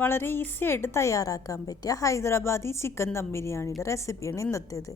വളരെ ഈസി ആയിട്ട് തയ്യാറാക്കാൻ പറ്റിയ ഹൈദരാബാദി ചിക്കൻ ദം ബിരിയാണിയുടെ റെസിപ്പിയാണ് ഇന്നത്തേത്.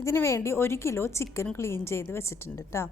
ഇതിന് വേണ്ടി ഒരു കിലോ ചിക്കൻ ക്ലീൻ ചെയ്ത് വെച്ചിട്ടുണ്ട് കേട്ടോ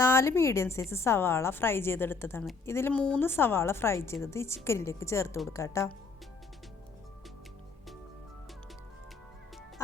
നാല് മീഡിയം സൈസ് സവാള ഫ്രൈ ചെയ്തെടുത്തതാണ്. ഇതിൽ മൂന്ന് സവാള ഫ്രൈ ചെയ്തത് ഈ ചിക്കനിലേക്ക് ചേർത്ത് കൊടുക്കാം കേട്ടോ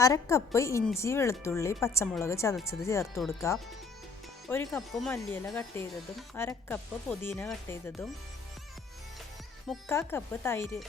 അര കപ്പ് ഇഞ്ചി വെളുത്തുള്ളി പച്ചമുളക് ചതച്ചത് ചേർത്ത് കൊടുക്കാം. ഒരു കപ്പ് മല്ലിയില കട്ട് ചെയ്തതും അര കപ്പ് പുതിന കട്ട് ചെയ്തതും മുക്കാൽ കപ്പ് തൈര്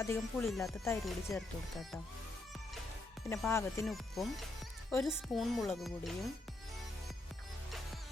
അധികം പുളിയില്ലാത്ത തൈര് കൂടി ചേർത്ത് കൊടുക്കാം കേട്ടോ. പിന്നെ പാകത്തിന് ഉപ്പും ഒരു സ്പൂൺ മുളക് പൊടിയും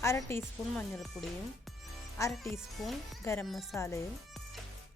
അര ടീസ്പൂൺ മഞ്ഞൾപ്പൊടിയും അര ടീസ്പൂൺ ഗരം മസാലയും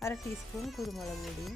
അര ടീസ്പൂൺ കുരുമുളക് പൊടിയും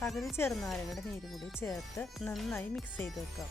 പകുതി ചെറുനാരങ്ങയുടെ നീര് കൂടി ചേർത്ത് നന്നായി മിക്സ് ചെയ്ത് വെക്കാം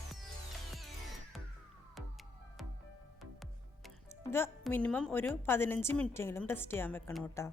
ഇത് മിനിമം ഒരു പതിനഞ്ച് മിനിറ്റെങ്കിലും റെസ്റ്റ് ചെയ്യാൻ വെക്കണം കേട്ടോ.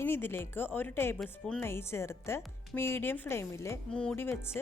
ഇനി ഇതിലേക്ക് ഒരു ടേബിൾ സ്പൂൺ നെയ്യ് ചേർത്ത് മീഡിയം ഫ്ലെയിമിൽ മൂടി വെച്ച്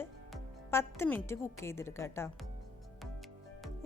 പത്ത് മിനിറ്റ് കുക്ക് ചെയ്തെടുക്കുക കേട്ടോ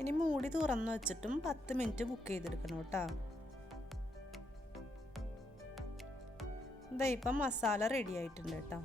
ഇനി മൂടി തുറന്ന് വെച്ചിട്ടും പത്ത് മിനിറ്റ് കുക്ക് ചെയ്തെടുക്കണം കേട്ടോ ഇതാ ഇപ്പം മസാല റെഡി ആയിട്ടുണ്ട് കേട്ടോ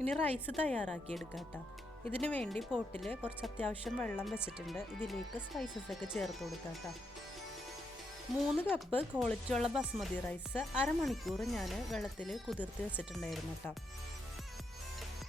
ഇനി റൈസ് തയ്യാറാക്കി എടുക്കാം കേട്ടോ ഇതിനു വേണ്ടി പോട്ടിൽ കുറച്ച് അത്യാവശ്യം വെള്ളം വെച്ചിട്ടുണ്ട്. ഇതിലേക്ക് സ്പൈസസ് ഒക്കെ ചേർത്ത് കൊടുക്കാം കേട്ടോ മൂന്ന് കപ്പ് ക്വാളിറ്റിയുള്ള ബസ്മതി റൈസ് അരമണിക്കൂർ ഞാൻ വെള്ളത്തിൽ കുതിർത്ത് വെച്ചിട്ടുണ്ടായിരുന്നു കേട്ടോ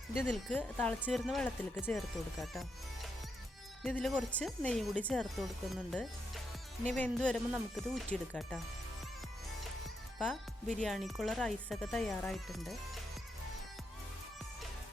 ഇത് ഇതിലേക്ക് തളച്ച് വരുന്ന വെള്ളത്തിലേക്ക് ചേർത്ത് കൊടുക്കാം കേട്ടോ ഇതിൽ കുറച്ച് നെയ്യും കൂടി ചേർത്ത് കൊടുക്കുന്നുണ്ട്. ഇനി വെന്ത് വരുമ്പോൾ നമുക്കിത് ഊറ്റിയെടുക്കാം കേട്ടോ അപ്പം ബിരിയാണിക്കുള്ള റൈസൊക്കെ തയ്യാറായിട്ടുണ്ട്.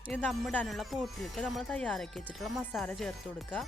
ഇത് ദമ്മിടാനുള്ള പോട്ടിലേക്ക് നമ്മൾ തയ്യാറാക്കി വെച്ചിട്ടുള്ള മസാല ചേർത്ത് കൊടുക്കുക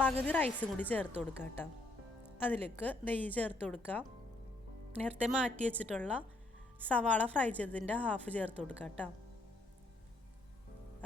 പകുതി റൈസും കൂടി ചേർത്ത് കൊടുക്കുക കേട്ടോ അതിലേക്ക് നെയ്യ് ചേർത്ത് കൊടുക്കുക. നേരത്തെ മാറ്റി വെച്ചിട്ടുള്ള സവാള ഫ്രൈ ചെയ്തതിന്റെ ഹാഫ് ചേർത്ത് കൊടുക്കുക കേട്ടോ.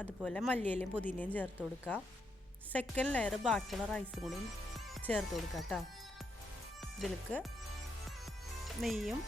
അതുപോലെ മല്ലിയിലയും പുതിനയും ചേർത്ത് കൊടുക്കുക. സെക്കൻഡ് ലെയർ ബാക്കിയുള്ള റൈസും കൂടിയും ചേർത്ത് കൊടുക്കുക കേട്ടോ. ഇതിലേക്ക് നെയ്യും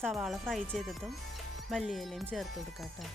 സവാള ഫ്രൈ ചെയ്തതും മല്ലിയിലയും ചേർത്ത് കൊടുക്കുക കേട്ടോ.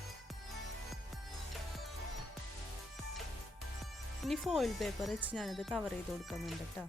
ഇനി ഫോയിൽ പേപ്പർ വെച്ച് ഞാനത് കവർ ചെയ്ത് കൊടുക്കുന്നുണ്ട് കേട്ടോ.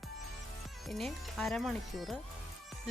ഇനി അരമണിക്കൂർ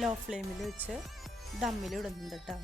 ലോ ഫ്ലെയിമിൽ വെച്ച് ദമ്മിൽ ഇടുന്നുണ്ട് കേട്ടോ.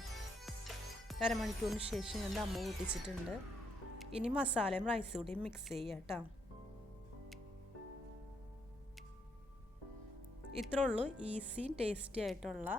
അരമണിക്കൂറിന് ശേഷം ഞാൻ ദമ്മ് കൂട്ടിച്ചിട്ടുണ്ട്. ഇനി മസാലയും റൈസും കൂടി മിക്സ് ചെയ്യുക കേട്ടോ. ഇത്രയുള്ളൂ ഈസിയും ടേസ്റ്റി ആയിട്ടുള്ള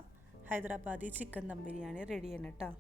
ഹൈദരാബാദി ചിക്കൻ ദം ബിരിയാണി റെഡി ചെയ്യണം കേട്ടോ.